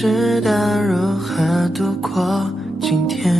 知道如何度过今天，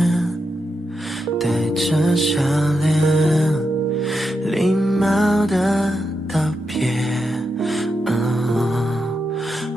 带着笑脸，礼貌的道别。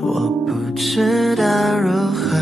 我不知道如何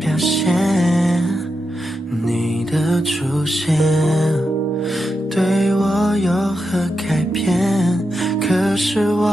表现你的出现，对我有何改变？可是我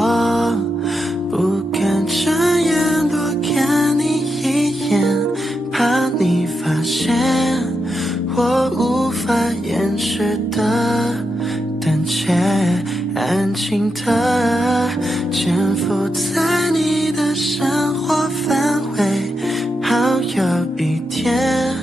的潜伏在你的生活范围，好有一天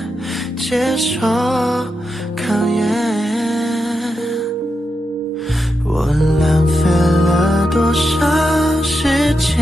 接受考验。我浪费了多少时间，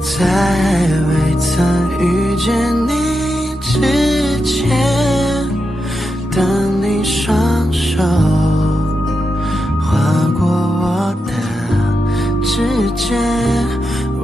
在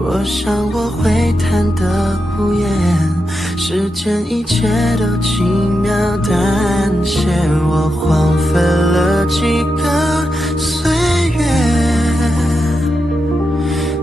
我想我会贪得无言。世间一切都轻描淡写，我荒废了几个岁月，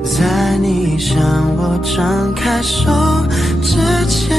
在你向我张开手之前，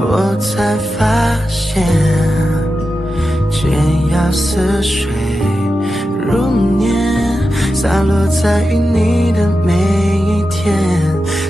我才发现，简要似水如，洒落在与你的每一天。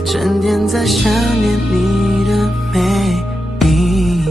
沉淀在想念你的每一夜。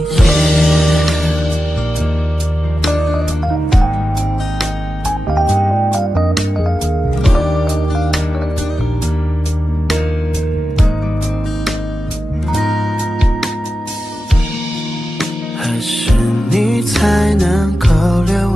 何时你才能够略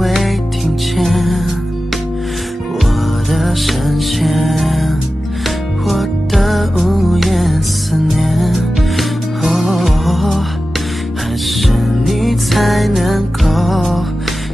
才能够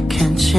看见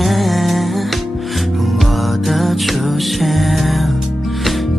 我的出现？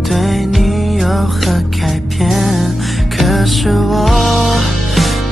对你有何改变？可是我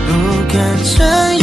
不敢睁眼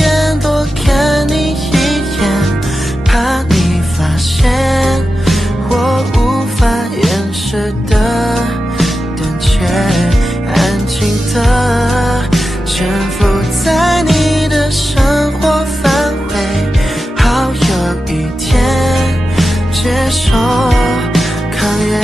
接受考验。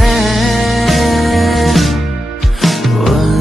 我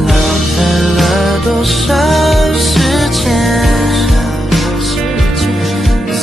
浪费了多少时间，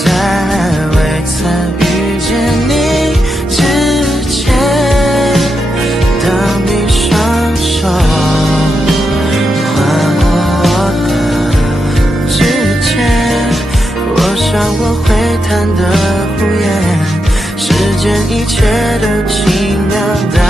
在未曾遇见你之前，当你双手划过我的指尖，我想我会弹得。间一切都轻描淡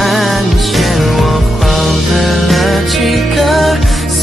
写，我荒废了几个岁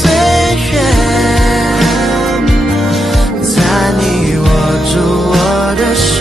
月，在你握住我的手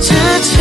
之前，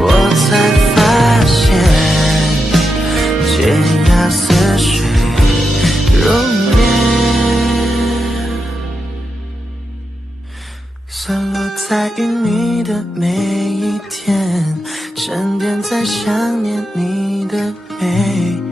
我才发现，简要似水你的每一天沉淀在想念你的每